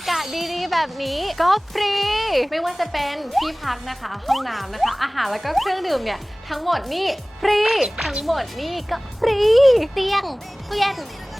ากาศดีๆ แบบนี้ก็ฟรี ไม่ว่าจะเป็นที่พักนะคะ ห้องน้ำนะคะ อาหารแล้วก็เครื่องดื่มเนี่ย ทั้งหมดนี่ฟรี ทั้งหมดนี่ก็ฟรี เตียงตู้เย็น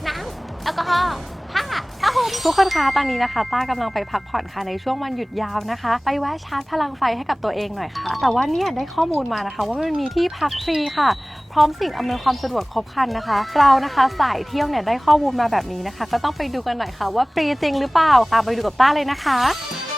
น้ำแอลกอฮอล์ผ้าผ้าห่มทุกคนคะตอนนี้นะคะ ต้ากำลังไปพักผ่อนค่ะในช่วงวันหยุดยาวนะคะ ไปแวะชาร์จพลังไฟให้กับตัวเองหน่อยค่ะ แต่ว่าเนี่ยได้ข้อมูลมานะคะ ว่ามันมีที่พักฟรีค่ะ พร้อมสิ่งอำนวยความสะดวกครบครันนะคะ เรานะคะสายเที่ยวเนี่ยได้ข้อมูลมาแบบนี้นะคะ ก็ต้องไปดูกันหน่อยค่ะว่าฟรีจริงหรือเปล่าตามไปดูกับต้าเลยนะคะตอนนี้นะคะ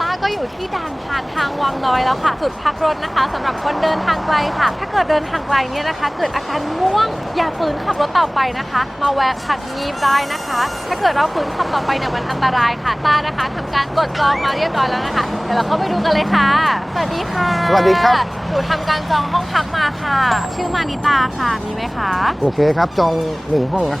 ป้าก็อยู่ที่ด่านผ่านทางวังน้อยแล้วค่ะจุดพักรถนะคะสำหรับคนเดินทางไกลค่ะ ถ้าเกิดเดินทางไกลเนี่ยนะคะ เกิดอาการง่วงอย่าฝืนขับรถต่อไปนะคะ มาแวะพักงีบได้นะคะ ถ้าเกิดเราฝืนขับต่อไปเนี่ยมันอันตรายค่ะป้านะคะทำการกดจองมาเรียบร้อยแล้วนะคะ เดี๋ยวเราเข้าไปดูกันเลยค่ะ สวัสดีค่ะ สวัสดีครับหนูทำการจองห้องพักมาค่ะ ชื่อมานิตาค่ะมีไหมคะโอเคครับจองหนึ่งห้องนะ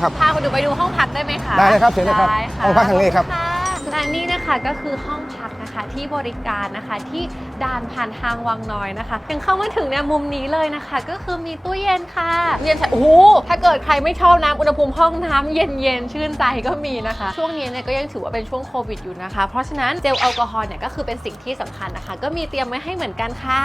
ครับพาคุณดูไปดูห้องพักได้ไหมคะได้เลยครับเชิญเลยครับได้ะห้องพักทางนี้ครับะและนี่นะคะก็คือห้องพัก นะคะที่บริการนะคะที่ ด่านผ่านทางวังน้อยนะคะยังเข้ามาถึงเนี่ยมุมนี้เลยนะคะ ก็คือมีตู้เย็นค่ะเย็นใช่โอ้โหถ้าเกิดใครไม่ชอบน้ำอุณหภูมิห้องน้ำเย็นๆชื่นใจก็มีนะคะ ช่วงนี้เนี่ยก็ยังถือว่าเป็นช่วงโควิดอยู่นะคะ เพราะฉะนั้นเจลแอลกอฮอล์เนี่ยก็คือเป็นสิ่งที่สำคัญนะคะ ก็มีเตรียมไว้ให้เหมือนกันค่ะ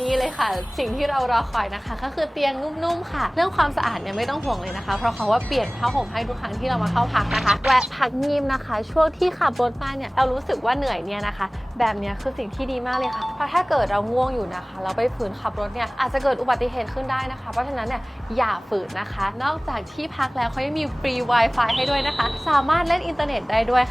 นี่เลยค่ะ สิ่งที่เรารอคอยนะคะ ก็คือเตียงนุ่มๆค่ะ เรื่องความสะอาดเนี่ยไม่ต้องห่วงเลยนะคะ เพราะเขาว่าเปลี่ยนผ้าห่มให้ทุกครั้งที่เรามาเข้าพักนะคะแวะพักงีมนะคะ ช่วงที่ขับรถมาเนี่ยเรารู้สึกว่าเหนื่อยเนี่ยนะคะ แบบนี้คือสิ่งที่ดีมากเลยค่ะเพราะถ้าเกิดเราง่วงอยู่นะคะเราไปฝืนขับรถเนี่ยอาจจะเกิดอุบัติเหตุขึ้นได้นะคะ เพราะฉะนั้นเนี่ยอย่าฝืนนะคะ นอกจากที่พักแล้วเขายังมีฟรี Wi-Fi ให้ด้วยนะคะ สามารถเล่นอินเทอร์เน็ตได้ด้วย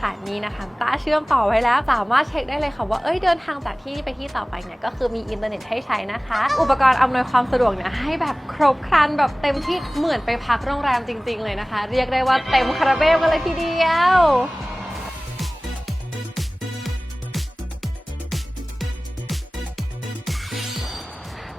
ค่ะนี่นะคะตาเชื่อมต่อไว้แล้ว สามารถเช็คได้เลยค่ะว่าเอ้ยเดินทางจากที่นี่ไปที่ต่อไปเนี่ยก็คือมีอินเทอร์เน็ตให้ใช้นะคะ อุปกรณ์อำนวยความสะดวกเนี่ยให้แบบครบครันแบบเต็มที่เหมือนไปพักโรงแรมจริง ๆ เลยนะคะ เรียกได้ว่าเต็มคาราเบลกันเลยทีเดียว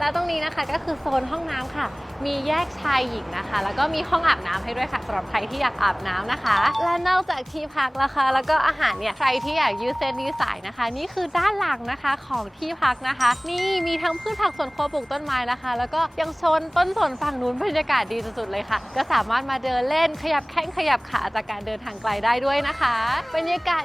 และตรงนี้นะคะก็คือโซนห้องน้ำค่ะ มีแยกชายหญิงนะคะ แล้วก็มีห้องอาบน้ำให้ด้วยค่ะสำหรับใครที่อยากอาบน้ำนะคะ และนอกจากที่พักแล้วค่ะแล้วก็อาหารเนี่ยใครที่อยากยืดเส้นยืดสายนะคะ นี่คือด้านหลังนะคะของที่พักนะคะ นี่มีทั้งพืชผักสวนครัวปลูกต้นไม้นะคะ แล้วก็ยังโซนต้นสนฝั่งนู้นบรรยากาศดีสุดๆเลยค่ะ ก็สามารถมาเดินเล่นขยับแข้งขยับขาจากการเดินทางไกลได้ด้วยนะคะบรรยากาศ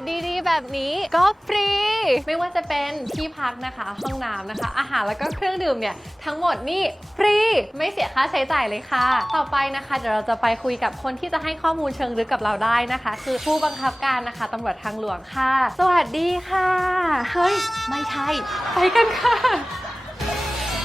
ดีๆ แบบนี้ก็ฟรี ไม่ว่าจะเป็นที่พักนะคะ ห้องน้ำนะคะ อาหารแล้วก็เครื่องดื่มเนี่ยทั้งหมดนี่ฟรีไม่เสียค่าใช้จ่ายเลยค่ะ ต่อไปนะคะเดี๋ยวเราจะไปคุยกับคนที่จะให้ข้อมูลเชิงลึกกับเราได้นะคะ คือผู้บังคับการนะคะตำรวจทางหลวงค่ะ สวัสดีค่ะเฮ้ยไม่ใช่ไปกันค่ะ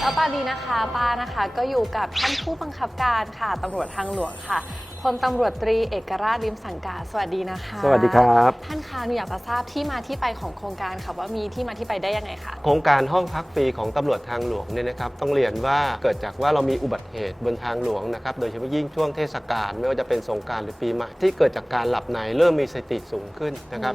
แล้วตอนนี้นะคะป้านะคะก็อยู่กับท่านผู้บังคับการค่ะตำรวจทางหลวงค่ะ พลตำรวจตรีเอกราชริมสังกาสวัสดีนะคะ สวัสดีครับ ท่านคะหนูอยากจะทราบที่มาที่ไปของโครงการค่ะว่ามีที่มาที่ไปได้ยังไงคะโครงการห้องพักฟรีของตำรวจทางหลวงเนี่ยนะครับต้องเรียนว่าเกิดจากว่าเรามีอุบัติเหตุบนทางหลวงนะครับโดยเฉพาะยิ่งช่วงเทศกาลไม่ว่าจะเป็นสงกรารหรือปีใหม่ที่เกิดจากการหลับในเริ่มมีสติสูงขึ้นนะครับ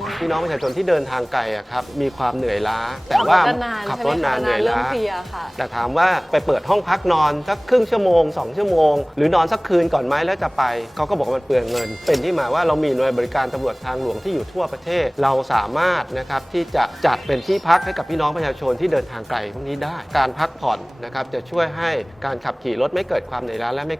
อืมพี่น้องประชาชนที่เดินทางไกลอะครับมีความเหนื่อยล้า แต่ว่าขัขับบรรถถนานานนเหนื่อยเริ่มล้าเพลียค่ะแต่ถามว่าไปเปิดห้องพักนอนสักครึ่งชั่วโมง 2 ชั่วโมง หรือนอนสักคืนก่อนไหมแล้วจะไปเขาก็บอกว่ามันเปลืองเงิน เป็นที่มาว่าเรามีหน่วยบริการตำรวจทางหลวงที่อยู่ทั่วประเทศ เราสามารถนะครับที่จะจัดเป็นที่พักให้กับพี่น้องประชาชนที่เดินทางไกลพวกนี้ได้ การพักผ่อนนะครับจะช่วยให้การขับขี่รถไม่เกิดความเหนื่อยล้าและไม่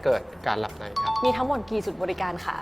เกิดการหลับในครับ มีทั้งหมดกี่จุดบริการค่ะ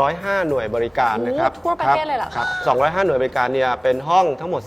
205 หน่วยบริการนะครับโอ้ทั่วประเทศเลยเหรอคะ ครับ 205 หน่วยบริการเนี่ยเป็นห้องทั้งหมด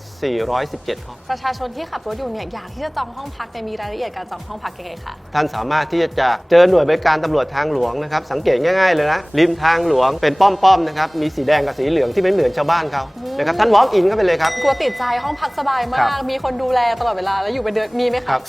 417 ห้อง ประชาชนที่ขับรถอยู่เนี่ยอยากที่จะจองห้องพักเนี่ยมีรายละเอียดการจองห้องพักยังไงคะ ท่านสามารถที่จะเจอหน่วยบริการตำรวจทางหลวงนะครับ สังเกตง่ายๆเลยนะริมทางหลวงเป็นป้อมๆนะครับมีสีแดงกับสีเหลืองที่ไม่เหมือนชาวบ้านเขานะครับท่าน walk in เข้าไปเลยครับกลัวติดใจห้องพักสบายมาครักบมีคนดูแลตลอดเวลาแล้วอยู่เป็นเดือนมีไหมคคะรับ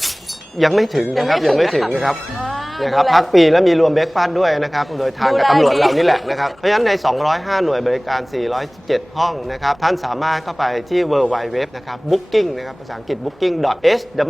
ยังไม่ถึงนะครับยัยังงไม่ไม่ถึถึงงนะครับอ่านะครับดูแลพักฟรีและมีรวมเบรกฟาสต์ด้วยนะครับโดยทางกับดูแลตำรวจดี เรานี่แหละนะครับเพราะฉะนั้นใน 205 หน่วยบริการ 417 ห้องนะครับท่านสามารถเข้าไปที่ w w w นะครับ booking นะครับภาษาอังกฤษ booking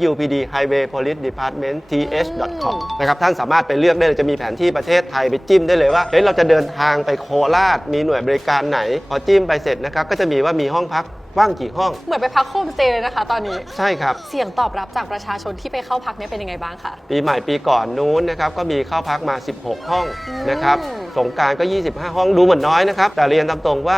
swpd highway police department th com นะครับท่านสามารถไปเลือกได้เลยจะมีแผนที่ประเทศไทยไปจิ้มได้เลยว่าเฮ้ยเราจะเดินทางไปโคราชมีหน่วยบริการไหน พอจิ้มไปเสร็จนะครับก็จะมีว่ามีห้องพัก ว่างกี่ห้อง เหมือนไปพักโฮมสเตย์เลยนะคะ ตอนนี้ ใช่ครับ เสียงตอบรับจากประชาชนที่ไปเข้าพักเนี่ยเป็นยังไงบ้างคะ ปีใหม่ปีก่อนนู้นนะครับก็มีเข้าพักมา 16 ห้องอืมนะครับ สงกรารก็ 25 ห้องดูเหมือนน้อยนะครับ แต่เรียนตามตรงว่า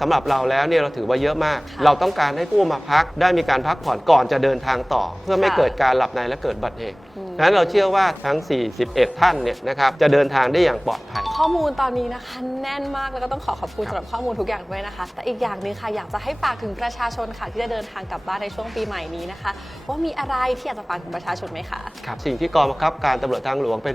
สำหรับเราแล้วเนี่ยเราถือว่าเยอะมากค่ะเราต้องการให้ผู้มาพักได้มีการพักผ่อนก่อนจะเดินทางต่อ เพื่อไม่ค่ะเกิดการหลับในและเกิดอุบัติเหตุ อืมดังนั้นเราเชื่อว่าทั้ง 41 ท่านเนี่ยนะครับจะเดินทางได้อย่างปลอดภัย ข้อมูลตอนนี้นะคะแน่นมากแล้วก็ต้องขอขอบคุณครับสำหรับข้อมูลทุกอย่างด้วยนะคะ แต่อีกอย่างหนึ่งค่ะอยากจะให้ฝากถึงประชาชนค่ะที่จะเดินทางกลับบ้านในช่วงปีใหม่นี้นะคะว่ามีอะไรที่อยากจะฝากถึงประชาชนไหมคะ ครับสิ่งที่กองบังคับการตำรวจทางหลวงเป็น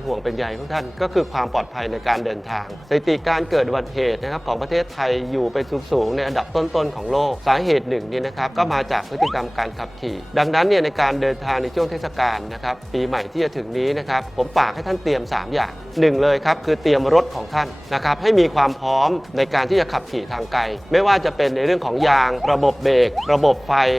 ห่วงเป็นใยทุกท่านก็คือความปลอดภัยในการเดินทาง สถิติการเกิดอุบัติเหตุนะครับของประเทศไทยอยู่เป็นสูงๆในอันดับต้นๆของโลก สาเหตุหนึ่งเนี่ยนะครับก็มาจากพฤติกรรมการขับขี่ ดังนั้นเนี่ยในการเดินทางในช่วงเทศกาลนะครับปีใหม่ที่จะถึงนี้นะครับผมฝากให้ท่านเตรียม 3 อย่างหนึ่งเลยครับคือเตรียมรถของท่านนะครับให้มีความพร้อมในการที่จะขับขี่ทางไกล ไม่ว่าจะเป็นในเรื่องของยาง ระบบเบรกระบบไฟ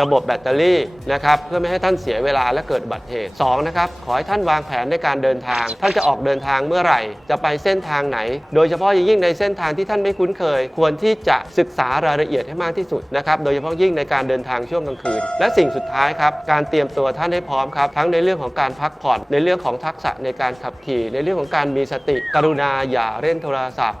ระบบแบตเตอรี่นะครับเพื่อไม่ให้ท่านเสียเวลาและเกิดอุบัติเหตุสองนะครับขอให้ท่านวางแผนในการเดินทาง ท่านจะออกเดินทางเมื่อไหร่ จะไปเส้นทางไหน โดยเฉพาะยิ่งในเส้นทางที่ท่านไม่คุ้นเคย ควรที่จะศึกษารายละเอียดให้มากที่สุดนะครับโดยเฉพาะยิ่งในการเดินทางช่วงกลางคืน และสิ่งสุดท้ายครับการเตรียมตัวท่านให้พร้อมครับทั้งในเรื่องของการพักผ่อนในเรื่องของทักษะในการขับขี่ ในเรื่องของการมีสติ กรุณาอย่าเล่นโทรศัพท์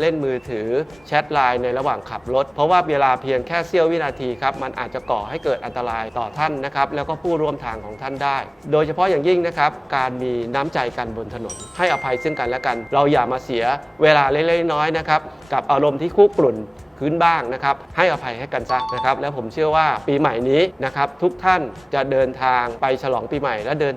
เล่นมือถือแชทไลน์ในระหว่างขับรถ เพราะว่าเวลาเพียงแค่เสี้ยววินาทีครับมันอาจจะก่อให้เกิดอันตรายต่อท่านนะครับแล้วก็ผู้ร่วมทางของท่านได้ โดยเฉพาะอย่างยิ่งนะครับการมีน้ำใจกันบนถนน ให้อภัยซึ่งกันและกัน เราอย่ามาเสียเวลาเล็กๆน้อยๆนะครับกับอารมณ์ที่คุกรุ่น พื้นบ้างนะครับ ให้อภัยให้กันซะนะครับ แล้วผมเชื่อว่าปีใหม่นี้นะครับทุกท่านจะเดินทางไปฉลองปีใหม่ และเดิน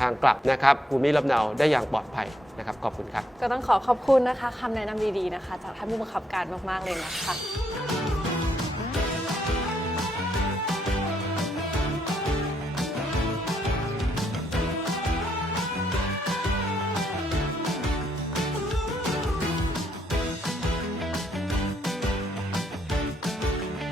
ทางกลับนะครับภูมิลำเนาได้อย่างปลอดภัยนะครับขอบคุณครับ ก็ต้องขอขอบคุณนะคะคำแนะนำดีๆนะคะ จากท่านผู้บังคับการมากๆเลยนะคะ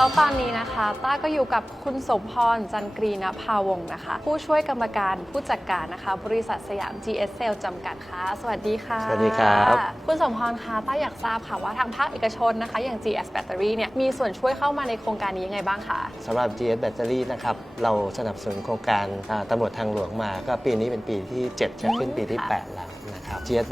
แล้วตอนนี้นะคะต้าก็อยู่กับคุณสมพรจันกรีนภาวงศ์นะคะ ผู้ช่วยกรรมการผู้จัดการนะคะ บริษัทสยาม GS Sale จำกัดค่ะ สวัสดีค่ะ สวัสดีครับ คุณสมพรคะต้าอยากทราบค่ะว่าทางภาคเอกชนนะคะ อย่าง GS Battery เนี่ยมีส่วนช่วยเข้ามาในโครงการนี้ยังไงบ้างคะสำหรับ GS Battery นะครับ เราสนับสนุนโครงการอ่าตำรวจทางหลวงมา ก็ปีนี้เป็นปีที่ 7 จะขึ้นปีที่ค่ะ8แล้ว นะครับ GS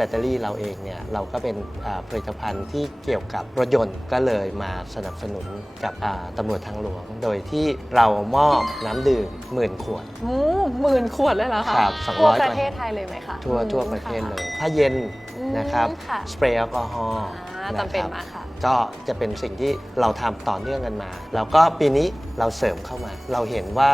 Battery เราเองเนี่ยเราก็เป็นอ่าผลิตภัณฑ์ที่เกี่ยวกับรถยนต์ก็เลยมาสนับสนุนกับอ่าตำรวจทางหลวง โดยที่เรามอบน้ำดื่มหมื่นขวดอืมหมื่นขวดเลยเหรอคะครับทั่ว200ประเทศไทยเลยไหมคะทั่วอืมทั่วประเทศค่เลยผ้าเย็นอืมนะครับค่ะสเปรย์แอลกอฮอล์อ่าะจำเป็นครับมากค่ะ ก็จะเป็นสิ่งที่เราทำต่อเนื่องกันมา แล้วก็ปีนี้เราเสริมเข้ามา เราเห็นว่า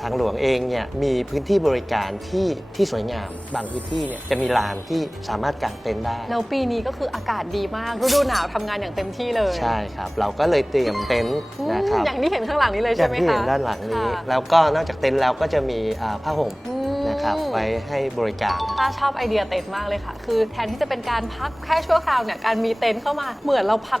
ทางหลวงเองเนี่ยมีพื้นที่บริการที่ที่สวยงาม บางพื้นที่เนี่ยจะมีลานที่สามารถกางเต็นท์ได้ แล้วปีนี้ก็คืออากาศดีมากฤดูหนาวทำงานอย่างเต็มที่เลยใช่ครับ เราก็เลยเตรียมเต็นท์อืมนะครับอย่างที่เห็นข้างหลังนี้เลยอใช่ย่างไหมที่คะเห็นด้านหลังนี้ ค่ะ แล้วก็นอกจากเต็นท์แล้วก็จะมีอ่าผ้าห่ม อืมนะ ครับไว้ให้บริการป้าชอบไอเดียเต็นท์มากเลยค่ะ คือแทนที่จะเป็นการพักแค่ชั่วคราวเนี่ย การมีเต็นท์เข้ามา เหมือนเราพัก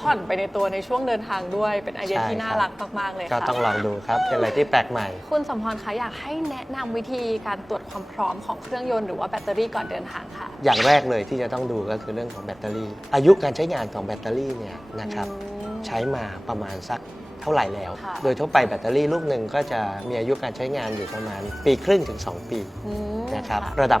ผ่อนไปในตัวในช่วงเดินทางด้วย เป็นไอเดียใช่ที่น่าครับรักมากๆเลยก็ค่ะ ต้องลองดูครับ เป็นอะไรที่แปลกใหม่ คุณสมพรคะอยากให้แนะนำวิธีการตรวจความพร้อมของเครื่องยนต์หรือว่าแบตเตอรี่ก่อนเดินทางค่ะ อย่างแรกเลยที่จะต้องดูก็คือเรื่องของแบตเตอรี่ อายุการใช้งานของแบตเตอรี่เนี่ยนะครับ อืม ใช้มาประมาณสัก เท่าไหร่แล้ว ค่ะ โดยทั่วไปแบตเตอรี่ลูกหนึ่งก็จะมีอายุการใช้งานอยู่ประมาณปีครึ่งถึง 2 ปี อืมนะครับค่ะระดับ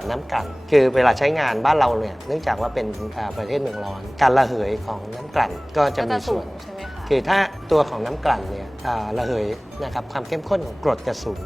น้ำกลั่นคือเวลาใช้งานบ้านเราเนี่ยเนื่องจากว่าเป็นอ่าประเทศเมืองร้อน การระเหยของน้ำกลั่นก็จะก็มีจะสูส่วนงใช่ไหมคะคือถ้าตัวของน้ำกลั่นเนี่ยอ่าระเหยนะครับความเข้มข้นของกรดจะสูง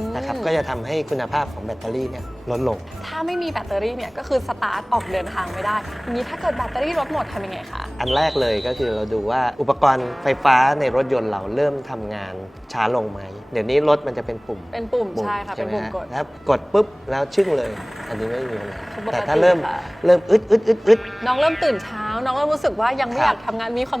มนะครับก็จะทำให้คุณภาพของแบตเตอรี่เนี่ยลดลง ถ้าไม่มีแบตเตอรี่เนี่ยก็คือสตาร์ทออกเดินทางไม่ได้อย่างนี้ถ้าเกิดแบตเตอรี่ลดหมดทำยังไงคะ อันแรกเลยก็คือเราดูว่าอุปกรณ์ไฟฟ้าในรถยนต์เราเริ่มทำงานช้าลงไหม เดี๋ยวนี้รถมันจะเป็นปุ่มเป็นปุ่มปุ่มใช่ค่ะเป็นไหปุ่มฮะกดแล้วกดปุ๊บแล้วชึ่งเลย อันนี้ไม่มีปัญหาปกติแต่ถ้าเริ่มค่ะ เริ่มอึดอึดอึดอึด น้องเริ่มตื่นเช้า น้องเริ่มรู้สึกว่ายังไม่ครับอยากทำงานมีความ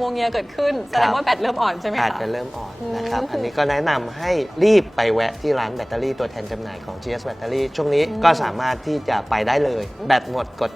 งวงเงียเกิดขึ้น แสดงว่าแบตเริ่มอ่อนใช่ไหมอาจคะ จะเริ่มอ่อนนะครับ อืมอันนี้ก็แนะนำให้รีบไปแวะที่ร้านแบตเตอรี่ตัวแทนจำหน่ายของ GS Battery ช่วงนี้อืมก็สามารถที่จะไปได้เลย แบตหมดกด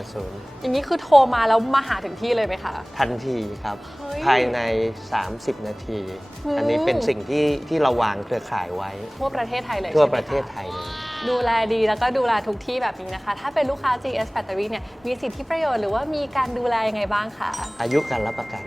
1380 อย่างนี้คือโทรมาแล้วมาหาถึงที่เลยไหมคะ ทันทีครับ เฮ้ยภายใน 30 นาที อืม อันนี้เป็นสิ่งที่ที่เราวางเครือข่ายไว้ ทั่วประเทศไทยเลยทั่วใช่ไหมประเทศคไทยเลย ดูแลดีแล้วก็ดูแลทุกที่แบบนี้นะคะ ถ้าเป็นลูกค้า GS Battery เนี่ยมีสิทธิประโยชน์หรือว่ามีการดูแลยังไงบ้างคะ อายุการรับประกัน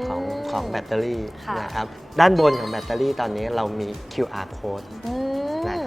ม ของของแบตเตอรี่ค่ะ นะครับ ด้านบนของแบตเตอรี่ตอนนี้เรามี QR code อืม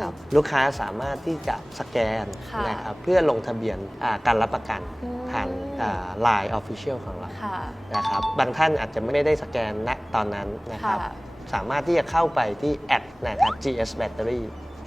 นะครับลูกค้าสามารถที่จะสแกนค่ะนะครับเพื่อลงทะเบียนอ่าการรับประกันอืม ผ่านไลน์ Official ของเราค่ะ นะครับบางท่านอาจจะไม่ได้สแกนณตอนนั้นนะครับค่ะ สามารถที่จะเข้าไปที่แอดนะครับ GS Battery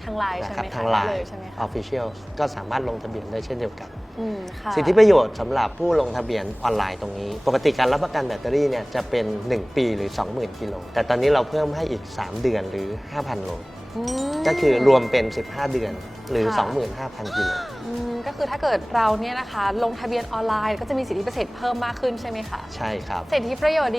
ทางไลน์นะใช่ครัไหบมคะทางไลได้น์ เลยใช่ไหมคะ Official ก็สามารถลงทะเบียนได้เช่นเดียวกัน อืมค่ะสิทธิประโยชน์สำหรับผู้ลงทะเบียนออนไลน์ตรงนี้ ปกติการรับประกันแบตเตอรี่เนี่ยจะเป็น 1 ปีหรือ 20,000 กิโล แต่ตอนนี้เราเพิ่มให้อีก 3 เดือนหรือ 5,000 โล อืมก็คือรวมเป็น 15 เดือนหรือ ค่ะ 25,000 กิโล อืมก็คือถ้าเกิดเราเนี่ยนะคะ ลงทะเบียนออนไลน์ก็จะมีสิทธิพิเศษเพิ่มมากขึ้นใช่ไหมคะ ใช่ครับ สิทธิประโยชน์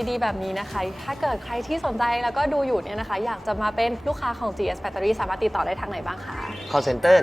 ดีๆ แบบนี้นะคะ ถ้าเกิดใครที่สนใจแล้วก็ดูอยู่เนี่ยนะคะ อยากจะมาเป็นลูกค้าของ GS Battery สามารถติดต่อได้ทางไหนบ้างคะ call center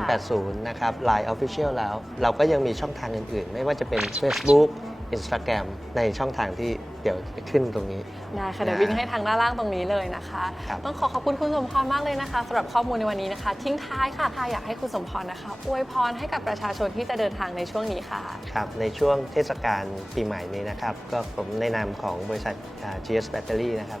1380 นะครับ Line Official แล้ว เราก็ยังมีช่องทางอื่น ๆ ไม่ว่าจะเป็น Facebook Instagram ในช่องทางที่ เดี๋ยวจะขึ้นตรงนี้ ได้ค่ะเดี๋ยววิ่งให้ทางด้านล่างตรงนี้เลยนะคะ ครับ ต้องขอขอบคุณคุณสมพรมากเลยนะคะสำหรับข้อมูลในวันนี้นะคะ ทิ้งท้ายค่ะถ้าอยากให้คุณสมพรนะคะ อวยพรให้กับประชาชนที่จะเดินทางในช่วงนี้ค่ะ ครับในช่วงเทศกาลปีใหม่นี้นะครับ ก็ผมในนามของบริษัทอ่า GS Battery นะครับ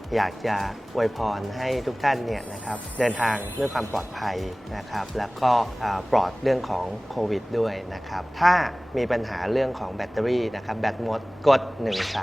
อยากจะอวยพรให้ทุกท่านเนี่ยนะครับเดินทางด้วยความปลอดภัยนะครับ แล้วก็อ่าปลอดเรื่องของโควิดด้วยนะครับ ถ้ามีปัญหาเรื่องของแบตเตอรี่นะครับ แบตหมดกด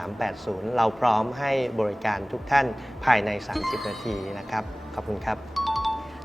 1380เราพร้อมให้บริการทุกท่านภายใน 30 นาทีนะครับ ขอบคุณครับ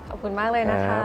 ขอบคุณมากเลยนะครัคะ บ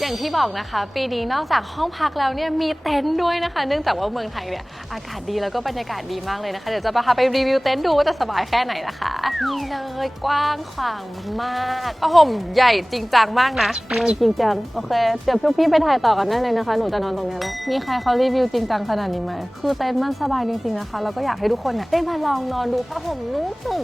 อย่างที่บอกนะคะ ปีนี้นอกจากห้องพักแล้วเนี่ยมีเต็นท์ด้วยนะคะ เนื่องจากว่าเมืองไทยเนี่ยอากาศดีแล้วก็บรรยากาศดีมากเลยนะคะ เดี๋ยวจะพาไปรีวิวเต็นท์ดูว่าจะสบายแค่ไหนนะคะนี่เลยกว้างขวางมากผ้าห่มใหญ่จริงจังมากนะมันจริงจังโอเคเดี๋ยวพวกพี่ไปถ่ายต่อกันได้เลยนะคะหนูจะนอนตรงนี้แล้วมีใครเขารีวิวจริงจังขนาดนี้ไหมคือเต็นท์มันสบายจริงๆนะคะแล้วก็อยากให้ทุกคนเนี่ยได้มาลองนอนดูผ้าห่มนุ่ม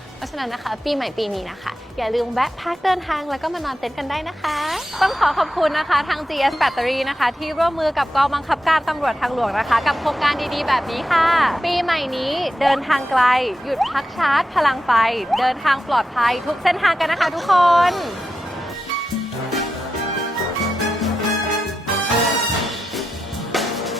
ๆเพราะฉะนั้นนะคะ ปีใหม่ปีนี้นะคะ อย่าลืมแวะพักเดินทางแล้วก็มานอนเต็นท์กันได้นะคะ ต้องขอขอบคุณนะคะทาง GS Battery นะคะ ที่ร่วมมือกับกองบังคับการตำรวจทางหลวงนะคะ กับโครงการดีๆ แบบนี้ค่ะ ปีใหม่นี้เดินทางไกล หยุดพักชาร์จ พลังไฟ เดินทางปลอดภัยทุกเส้นทางกันนะคะทุกคน